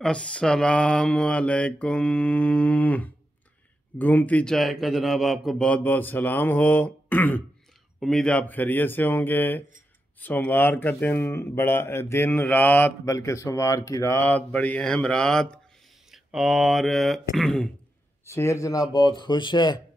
असलकुम घूमती चाय का जनाब आपको बहुत बहुत सलाम हो। उम्मीद है आप खैरियत से होंगे। सोमवार का दिन बड़ा दिन रात, बल्कि सोमवार की रात बड़ी अहम रात। और शेर जनाब बहुत खुश है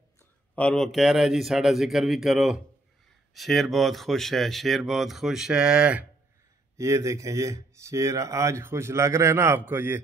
और वो कह रहा है, जी साढ़ा ज़िक्र भी करो। शेर बहुत खुश है, शेर बहुत खुश है। ये देखें, ये शेर आज खुश लग रहा है ना आपको ये?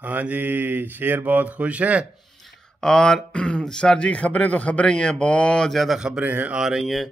हाँ जी, शेर बहुत खुश है। और सर जी, खबरें तो खबरें ही हैं, बहुत ज़्यादा खबरें हैं, आ रही हैं।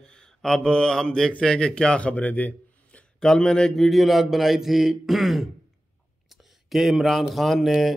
अब हम देखते हैं कि क्या खबरें दें। कल मैंने एक वीडियो लाग बनाई थी कि इमरान खान ने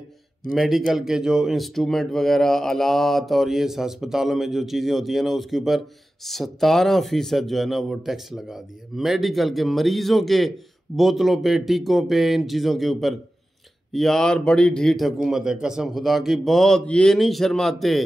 मेडिकल के जो इंस्ट्रूमेंट वगैरह, आलात और ये अस्पतालों में जो चीज़ें होती हैं ना, उसके ऊपर सतारह फ़ीसद जो है ना, वो टैक्स लगा दिया मेडिकल के मरीज़ों के बोतलों पे, टीकों पे, इन चीज़ों के ऊपर। यार, बड़ी ढीठ हुकूमत है, कसम खुदा की, बहुत। ये नहीं शर्माते,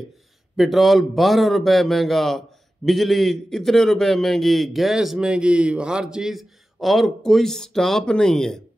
पेट्रोल बारह रुपए महँगा, बिजली इतने रुपए महँगी, गैस महँगी, हर चीज़। और कोई स्टाफ नहीं है।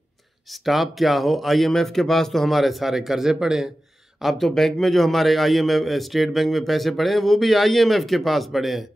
स्टाफ क्या हो? आईएमएफ के पास तो हमारे सारे कर्जे पड़े हैं। अब तो बैंक में जो हमारे आईएमएफ स्टेट बैंक में पैसे पड़े हैं, वो भी आईएमएफ के पास पड़े हैं।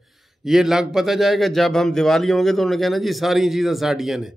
ये लग पता जाएगा, जब हम दिवाली होंगे तो उन्होंने कहना जी, सारी चीज़ें साड़ियाँ ने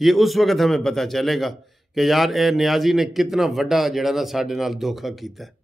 ये उस वक्त हमें पता चलेगा कि यार, ए, न्याजी ने कितना व्डा जड़ा ना साढ़े नाल धोखा किया है।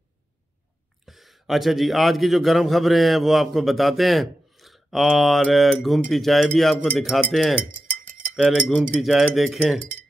अच्छा जी, आज की जो गर्म खबरें हैं, वो आपको बताते हैं और घूमती चाय भी आपको दिखाते हैं। पहले घूमती चाय देखें।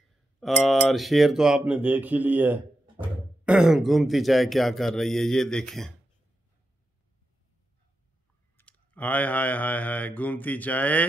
और शेर तो आपने देख ही लिया है। घूमती चाय क्या कर रही है, ये देखें। हाय हाय हाय हाय घूमती चाय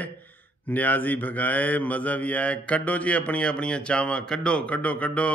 न्याजी भगाए मज़ा भी आए। कड्डो जी अपन अपन चाव कड्डो कड्डो कड्डो।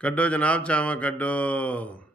कड्डो जनाब, चाव कड्डो।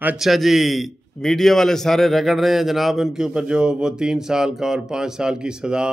अच्छा जी, मीडिया वाले सारे रगड़ रहे हैं जनाब, उनके ऊपर जो वो तीन साल का और पाँच साल की सज़ा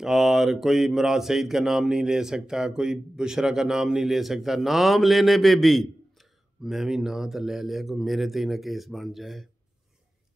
और कोई मुराद सईद का नाम नहीं ले सकता कोई बुशरा का नाम नहीं ले सकता नाम लेने पे भी मैं भी ना तो ले लिया को मेरे तो ही ना केस बन जाए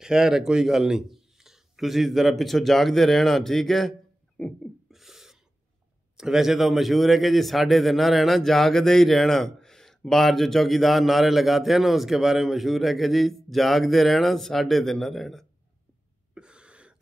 खैर है कोई गल नहीं ਤੁਸੀਂ ਜ਼ਰਾ ਪਿੱਛੋਂ ਜਾਗਦੇ ਰਹਿਣਾ ਠੀਕ ਹੈ वैसे तो मशहूर है कि जी साढ़े तो ना रहना जागते ही रहना बाहर जो चौकीदार नारे लगाते हैं ना उसके बारे में मशहूर है कि जी जागते रहना साढ़े तो ना रहना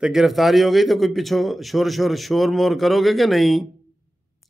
तो गिरफ्तारी हो गई तो कोई पिछो शोर शोर शोर मोर करोगे कि नहीं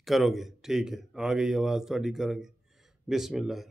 करोगे ठीक है आ गई आवाज़ थोड़ी करोगे बिस्मिल्लाह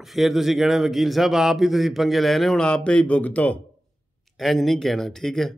ਫਿਰ ਤੁਸੀਂ ਕਹਿਣਾ ਵਕੀਲ ਸਾਹਿਬ ਆਪ ਹੀ ਤੁਸੀਂ ਪੰਗੇ ਲੈਣੇ ਹੁਣ ਆਪੇ ਹੀ ਭੁਗਤੋ ਇੰਜ ਨਹੀਂ ਕਹਿਣਾ ਠੀਕ ਹੈ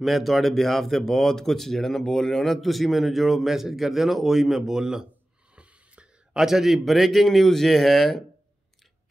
ਮੈਂ ਤੁਹਾਡੇ ਬਿਹਾਫ ਤੇ ਬਹੁਤ ਕੁਝ ਜਿਹੜਾ ਨਾ ਬੋਲ ਰਿਹਾ ਹਾਂ ਨਾ ਤੁਸੀਂ ਮੈਨੂੰ ਜੋ ਮੈਸੇਜ ਕਰਦੇ ਹੋ ਨਾ ਉਹੀ ਮੈਂ ਬੋਲਣਾ अच्छा जी ब्रेकिंग न्यूज़ ये है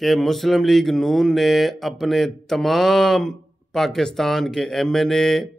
कि मुस्लिम लीग नून ने अपने तमाम पाकिस्तान के एमएनए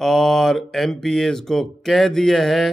और एम पी एमपीएस को कह दिया है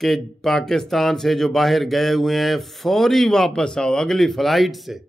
कि पाकिस्तान से जो बाहर गए हुए हैं, फौरी वापस आओ, अगली फ़्लाइट से।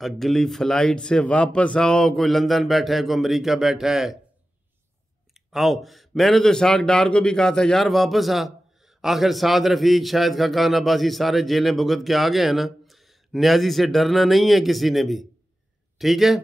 अगली फ़्लाइट से वापस आओ, कोई लंदन बैठा है, कोई अमेरिका बैठा है। आओ, मैंने तो इसाक डार को भी कहा था, यार, वापस आ। आखिर साद रफ़ीक शायद खकान, अब्बासी सारे जेलें भुगत के आ गए हैं ना। न्याजी से डरना नहीं है किसी ने भी। ठीक है?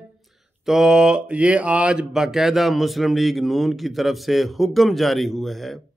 तो ये आज बाकायदा मुस्लिम लीग नून की तरफ़ से हुक्म जारी हुआ है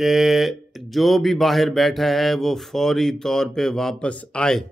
कि जो भी बाहर बैठा है, वो फौरी तौर पे वापस आए।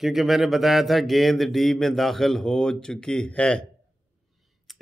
क्योंकि मैंने बताया था, गेंद डी में दाखिल हो चुकी है।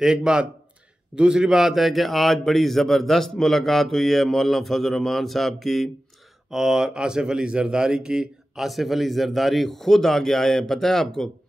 एक बात। दूसरी बात है कि आज बड़ी ज़बरदस्त मुलाकात हुई है मौलाना फजलरहमान साहब की और आसिफ अली जरदारी की। आसिफ अली जरदारी खुद आगे आए हैं। पता है आपको?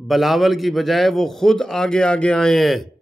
बलावल की बजाय वो खुद आगे आगे आए हैं।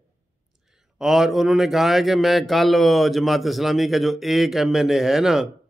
और उन्होंने कहा है कि मैं कल जमात इस्लामी का जो एक एम एन ए है ना,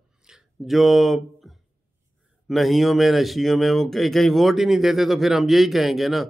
जो नहियों में, नशियों में, वो कहीं कहीं वोट ही नहीं देते तो फिर हम यही कहेंगे ना।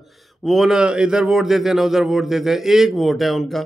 वो ना इधर वोट देते हैं, ना उधर वोट देते हैं, एक वोट है उनका।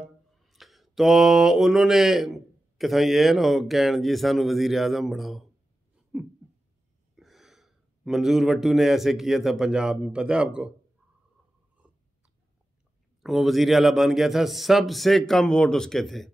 तो उन्होंने, कथा ये ना कह जी, सानू वज़ीर आज़म बनाओ। मंजूर वट्टू ने ऐसे किया था पंजाब में, पता है आपको? वो वज़ीर अला बन गया था, सबसे कम वोट उसके थे।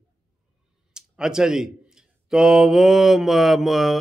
अच्छा जी तो वो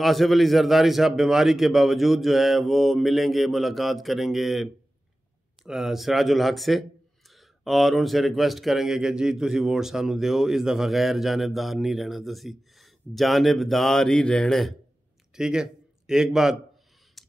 आसिफ अली जरदारी साहब बीमारी के बावजूद जो है, वो मिलेंगे, मुलाकात करेंगे सिराजुल हक से, और उनसे रिक्वेस्ट करेंगे कि, जी तुम वोट सानू दो इस दफ़ा गैर जानबदार नहीं रहना, तुसी जानबदार ही रहना ठीक है? एक बात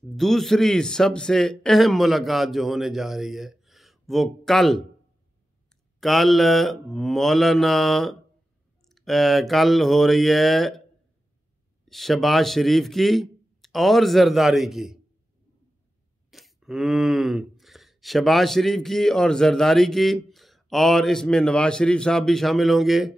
दूसरी सबसे अहम मुलाकात जो होने जा रही है वो कल कल मौलाना कल हो रही है शबाज शरीफ की और जरदारी की। हम्म, शबाज शरीफ की और जरदारी की और इसमें नवाज़ शरीफ साहब भी शामिल होंगे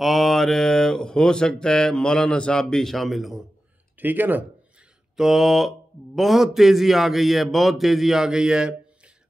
और हो सकता है मौलाना साहब भी शामिल हों। ठीक है ना? तो बहुत तेज़ी आ गई है, बहुत तेज़ी आ गई है।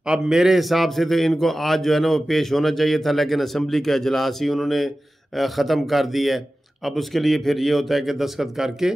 अब मेरे हिसाब से तो इनको आज जो है ना वो पेश होना चाहिए था, लेकिन असम्बली के अजलास ही उन्होंने ख़त्म कर दी है। अब उसके लिए फिर ये होता है कि दस्खत करके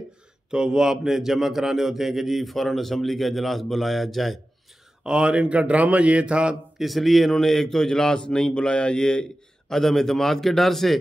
तो वो आपने जमा कराने होते हैं कि जी फ़ौर असम्बली के अजलास बुलाया जाए। और इनका ड्रामा ये था, इसलिए इन्होंने एक तो इजलास नहीं बुलाया ये अदम अतमाद के डर से,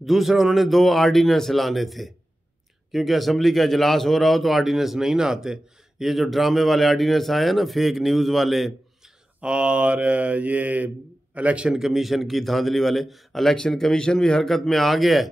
दूसरा उन्होंने दो आर्डीनेंस लाने थे। क्योंकि असम्बली का अजलास हो रहा हो तो आर्डीनेंस नहीं ना आते। ये जो ड्रामे वाले आर्डीनेंस आए हैं ना फेक न्यूज़ वाले और ये इलेक्शन कमीशन की धांधली वाले इलेक्शन कमीशन भी हरकत में आ गया है।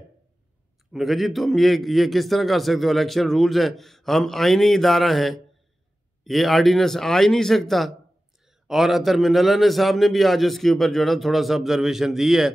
उन्होंने कहा, जी, तुम ये ये किस तरह कर सकते हो? इलेक्शन रूल्स हैं। हम आइनी इदारा हैं। ये आर्डीनेंस आ ही नहीं सकता। और अतर मिनला साहब ने भी आज उसके ऊपर जो है ना, थोड़ा सा ऑब्जर्वेशन दी है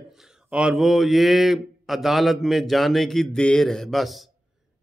और वो ये अदालत में जाने की देर है, बस।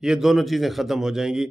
ये दोनों चीज़ें ख़त्म हो जाएँगी।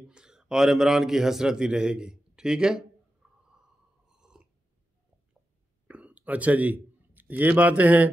और इमरान की हसरत ही रहेगी ठीक है अच्छा जी ये बातें हैं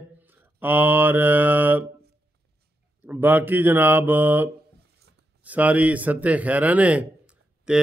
और बाकी जनाब सारी सत्ते खैर ने ते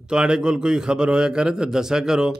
ਤੁਹਾਡੇ ਕੋਲ ਕੋਈ ਖਬਰ ਹੋਇਆ ਕਰੇ ਤਾਂ ਦੱਸਿਆ ਕਰੋ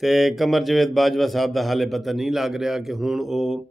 ਤੇ ਕਮਰ ਜਵੇਦ ਬਾਜਵਾ ਸਾਹਿਬ ਦਾ ਹਾਲੇ ਪਤਾ ਨਹੀਂ ਲੱਗ ਰਿਹਾ ਕਿ ਹੁਣ ਉਹ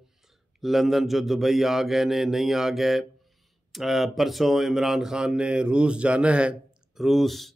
ਲੰਡਨ ਚੋਂ ਦੁਬਈ ਆ ਗਏ ਨੇ ਨਹੀਂ ਆ ਗਏ परसों इमरान खान ने रूस जाना है। रूस,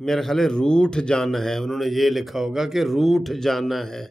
मेरा ख्याल रूठ जाना है। उन्होंने ये लिखा होगा कि रूठ जाना है।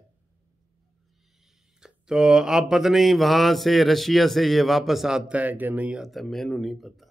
तो आप पता नहीं वहाँ से, रशिया से ये वापस आता है कि नहीं आता, मैनू नहीं पता।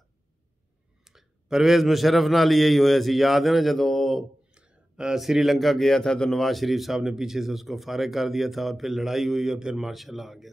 परवेज़ मुशरफ नाल यही होया सी। याद है ना जदों श्रीलंका गया था तो नवाज़ शरीफ साहब ने पीछे से उसको फारग कर दिया था और फिर लड़ाई हुई और फिर मार्शल आ गया।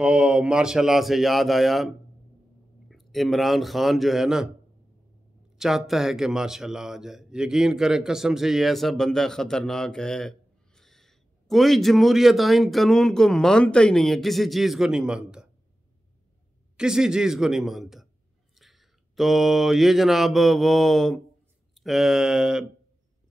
हो मार्शल से याद आया इमरान खान जो है ना चाहता है कि मार्शल आ जाए। यकीन करें कसम से ये ऐसा बंदा ख़तरनाक है। कोई जमहूरियत आइन कानून को मानता ही नहीं है किसी चीज़ को नहीं मानता। किसी चीज़ को नहीं मानता। तो ये जनाब वो ए,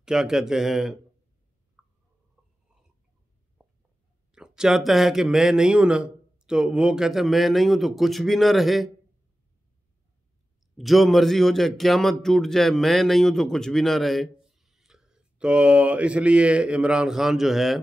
क्या कहते हैं चाहता है कि मैं नहीं हूँ ना तो वो कहते हैं मैं नहीं हूँ तो कुछ भी ना रहे। जो मर्ज़ी हो जाए क्यामत टूट जाए मैं नहीं हूँ तो कुछ भी ना रहे। तो इसलिए इमरान खान जो है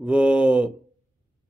वो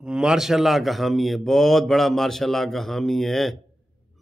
मार्शल्ला का हामी है। बहुत बड़ा मार्शल्ला का हामी है।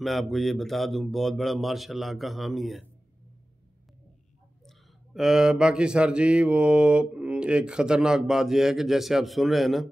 मैं आपको ये बता दूँ बहुत बड़ा मार्शल्ला का हामी है। आ, बाकी सर जी वो एक ख़तरनाक बात यह है कि जैसे आप सुन रहे हैं ना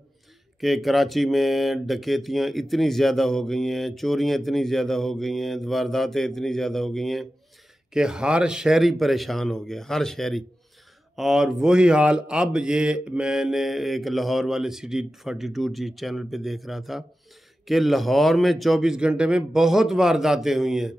कि कराची में डकैतियाँ इतनी ज़्यादा हो गई हैं, चोरियाँ इतनी ज़्यादा हो गई हैं, वारदातें इतनी ज़्यादा हो गई हैं कि हर शहरी परेशान हो गया, हर शहरी। और वही हाल अब ये मैंने एक लाहौर वाले सिटी फोर्टी टू जी चैनल पे देख रहा था कि लाहौर में 24 घंटे में बहुत वारदातें हुई हैं।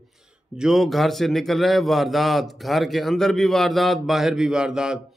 जो घर से निकल रहा वारदात, घर के अंदर भी वारदात, बाहर भी वारदात,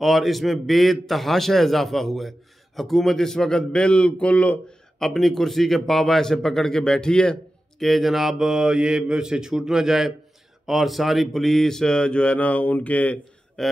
और इसमें बेतहाशा इजाफा हुआ है। हुकूमत इस वक्त बिल्कुल अपनी कुर्सी के पावा ऐसे पकड़ के बैठी है कि जनाब, ये उससे छूट ना जाए और सारी पुलिस जो है ना, उनके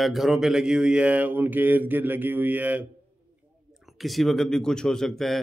घरों पे लगी हुई है, उनके इर्द गिर्द लगी हुई है। किसी वक्त भी कुछ हो सकता है।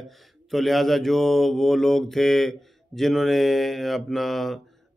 तो लिहाजा जो वो लोग थे, जिन्होंने अपना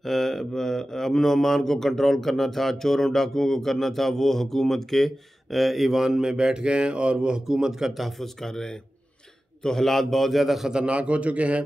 अमन अमान को कंट्रोल करना था, चोरों डाकुओं को करना था, वो हुकूमत के ईवान में बैठ गए हैं और वो हुकूमत का तहफ़ कर रहे हैं। तो हालात बहुत ज़्यादा ख़तरनाक हो चुके हैं।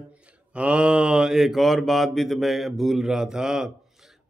हाँ एक और बात भी तो मैं भूल रहा था।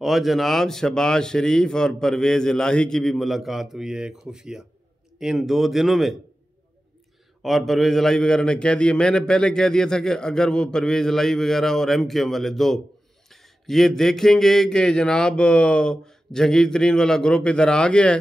और जनाब, शबाज शरीफ और परवेज़ इलाही की भी मुलाकात हुई है खुफिया, इन दो दिनों में। और परवेज़ इलाही वगैरह ने कह दिया, मैंने पहले कह दिया था कि अगर वो परवेज़ इलाही वगैरह और एम वाले दो ये देखेंगे कि जनाब जहांगीर तरीन वाला ग्रुप इधर आ गया है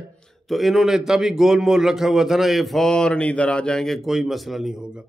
तो इन्होंने तभी गोल मोल रखा हुआ था ना, ये फ़ौर इधर आ जाएँगे, कोई मसला नहीं होगा।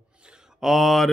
और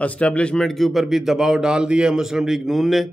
अस्टेब्लिशमेंट के ऊपर भी दबाव डाल दिया है मुस्लिम लीग नून ने,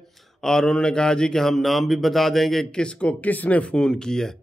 और उन्होंने कहा जी कि हम नाम भी बता देंगे, किसको किसने फ़ोन किया है।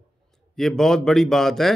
ये बहुत बड़ी बात है,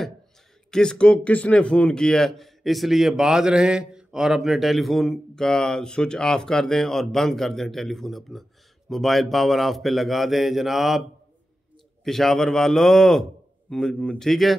किसको किसने फ़ोन किया है, इसलिए बाज रहें और अपने टेलीफोन का स्विच ऑफ़ कर दें और बंद कर दें टेलीफोन अपना। मोबाइल पावर ऑफ़ पे लगा दें जनाब। पिशावर वालों ठीक है?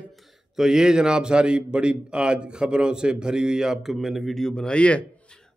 तो ये जनाब सारी बड़ी आज ख़बरों से भरी हुई आपको मैंने वीडियो बनाई है।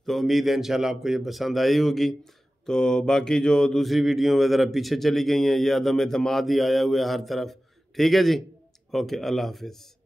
तो उम्मीद है इंशाल्लाह आपको ये पसंद आई होगी। तो बाकी जो दूसरी वीडियो वगैरह पीछे चली गई हैं, ये अदम अतमाद ही आया हुआ है हर तरफ़। ठीक है जी? ओके, अल्लाह हाफिज़।